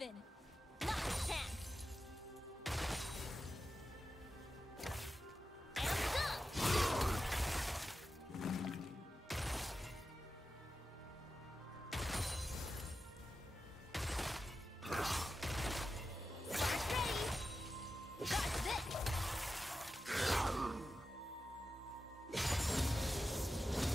Nothing.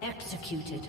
Executed.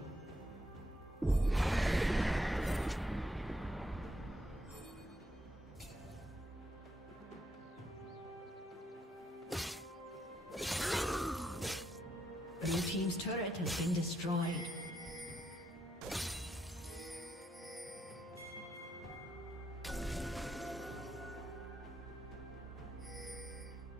Destroyed.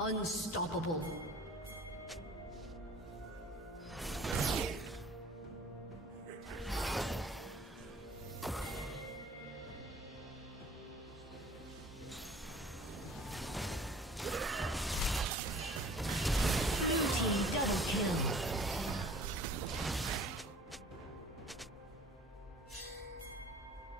Unstoppable.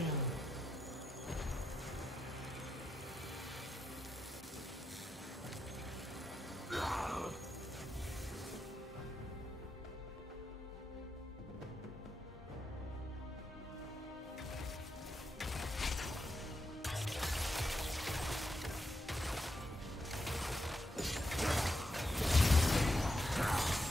Kill.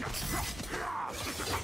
Down.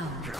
Down.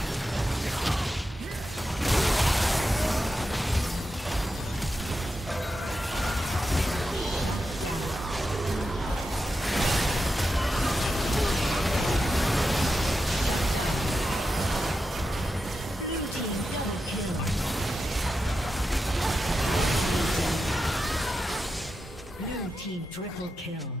Team triple kill.